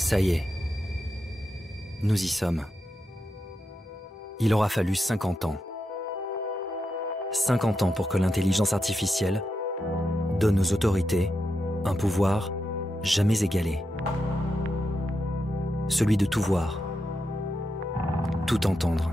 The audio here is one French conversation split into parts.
Ça y est. Nous y sommes. Il aura fallu 50 ans. 50 ans pour que l'intelligence artificielle donne aux autorités un pouvoir jamais égalé. Celui de tout voir, tout entendre,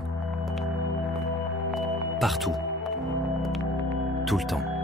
partout, tout le temps.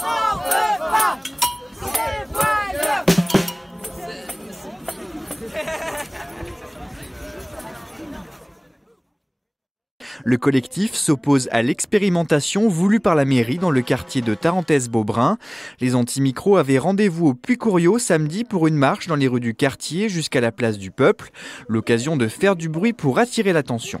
Le collectif s'oppose à l'expérimentation voulue par la mairie dans le quartier de Tarentaise-Beaubrun. Les antimicros avaient rendez-vous au Puy-Couriot samedi pour une marche dans les rues du quartier jusqu'à la place du peuple, l'occasion de faire du bruit pour attirer l'attention.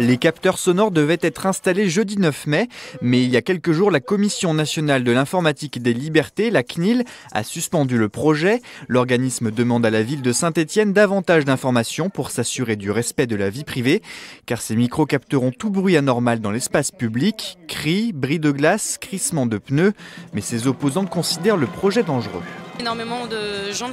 Les capteurs sonores devaient être installés jeudi 9 mai, mais il y a quelques jours, la Commission nationale de l'informatique et des libertés, la CNIL, a suspendu le projet. L'organisme demande à la ville de Saint-Étienne davantage d'informations pour s'assurer du respect de la vie privée, car ces micros capteront tout bruit anormal dans l'espace public, cris, bris de glace, crissements de pneus, mais ses opposants considèrent le projet dangereux. Énormément de gens ne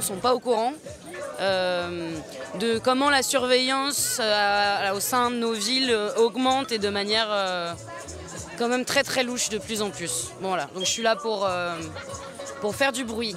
sont pas au courant euh, de comment la surveillance euh, au sein de nos villes euh, augmente et de manière quand même très très louche de plus en plus. Voilà, donc je suis là pour faire du bruit.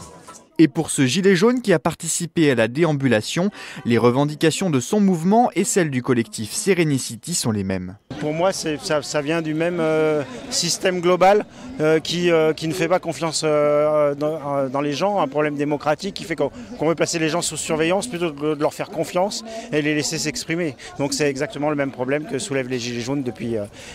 Et pour ce gilet jaune qui a participé à la déambulation, les revendications de son mouvement et celles du collectif Serenicity sont les mêmes. Pour moi, ça, vient du même euh, système global euh, qui, euh, qui, ne fait pas confiance dans, dans, les gens, un problème démocratique qui fait qu'on veut placer les gens sous surveillance plutôt que de leur faire confiance et les laisser s'exprimer. Donc c'est exactement le même problème que soulèvent les Gilets jaunes depuis,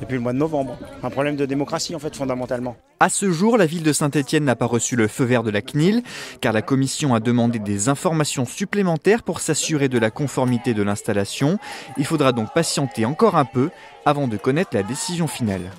depuis le mois de novembre. Un problème de démocratie en fait fondamentalement. À ce jour, la ville de Saint-Étienne n'a pas reçu le feu vert de la CNIL car la commission a demandé des informations supplémentaires pour s'assurer de la conformité de l'installation. Il faudra donc patienter encore un peu avant de connaître la décision finale.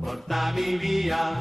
Portami via.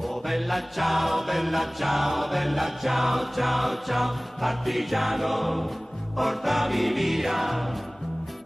Oh bella ciao, bella ciao, bella ciao, ciao, ciao, partigiano, portami via,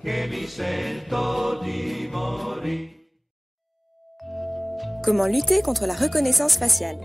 che mi sento di morire. Comment lutter contre la reconnaissance faciale?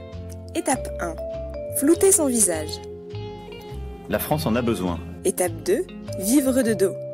Étape 1. Flouter son visage. La France en a besoin. Étape 2. Vivre de dos.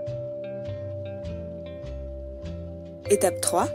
Étape 3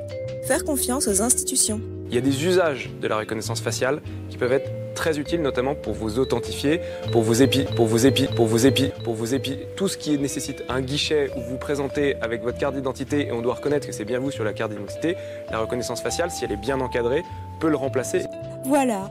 faire confiance aux institutions. Il y a des usages de la reconnaissance faciale qui peuvent être très utiles, notamment pour vous authentifier, pour vous épi, pour vous épi, pour vous épi, pour vous épi, tout ce qui nécessite un guichet où vous présentez avec votre carte d'identité et on doit reconnaître que c'est bien vous sur la carte d'identité. La reconnaissance faciale, si elle est bien encadrée, peut le remplacer. Voilà.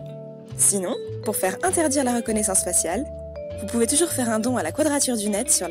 Sinon, pour faire interdire la reconnaissance faciale, vous pouvez toujours faire un don à la Quadrature du Net sur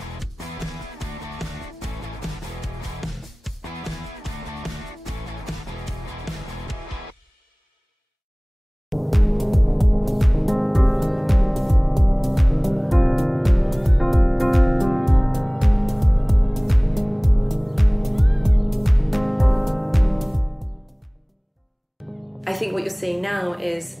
laquadrature.net/donner. seeing now is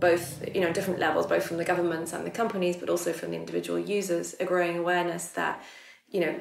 both you know different levels both from the governments and the companies but also from the individual users a growing awareness that you know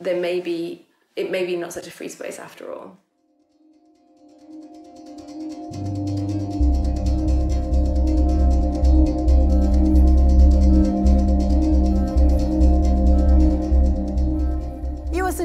there may be it may be not such a free space after all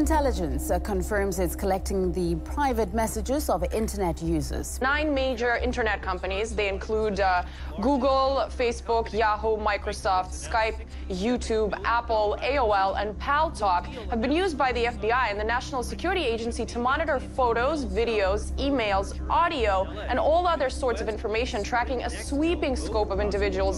intelligence confirms it's collecting the private messages of internet users. Nine major internet companies, they include uh, Google, Facebook, Yahoo, Microsoft, Skype, YouTube, Apple, AOL, and Paltalk, have been used by the FBI and the National Security Agency to monitor photos, videos, emails, audio, and all other sorts of information, tracking a sweeping scope of individuals'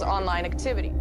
online activity.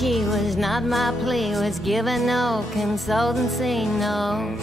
5G was not my plea, was given no consultancy, no.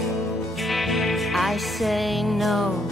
I say no.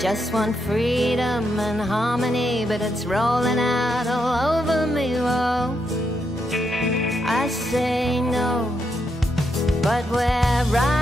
Just want freedom and harmony, but it's rolling out all over me, whoa. I say no, but we're rising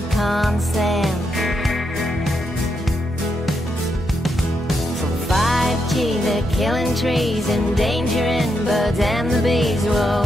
not consent. From 5G, they're killing trees, endangering birds and the bees, whoa.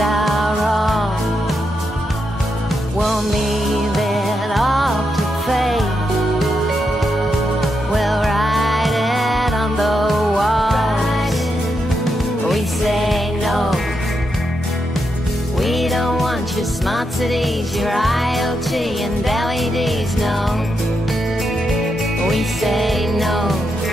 are all. Won't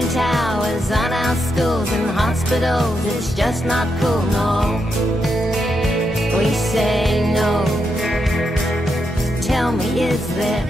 Towers on our schools and hospitals, it's just not cool, no. We say no. Tell me, is there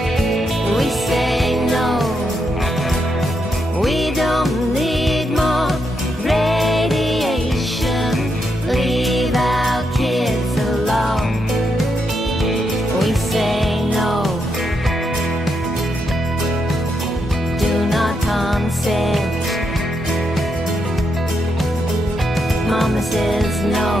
says no.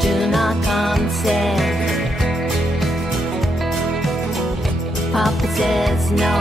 Do not consent. Papa says no.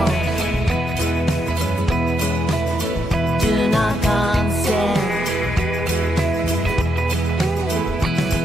Do not consent.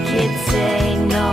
Kids say no.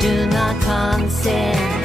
Do not consent.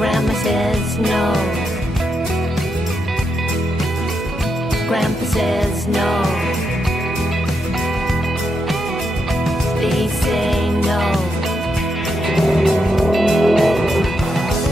Grandma says no. Grandpa says no. They say no.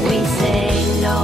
We say no.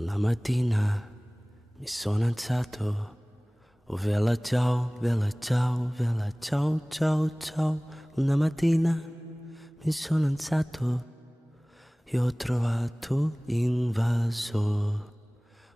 Una mattina mi sono alzato. Oh vela ciao, vela ciao, vela ciao, ciao, ciao. Una mattina mi sono alzato e ho trovato invaso.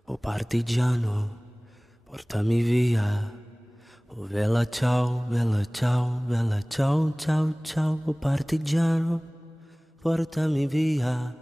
Oh partigiano, portami via. Oh vela ciao, vela ciao, vela ciao, ciao, ciao. Oh partigiano, portami via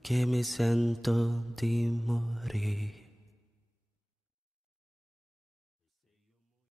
che mi sento di morire.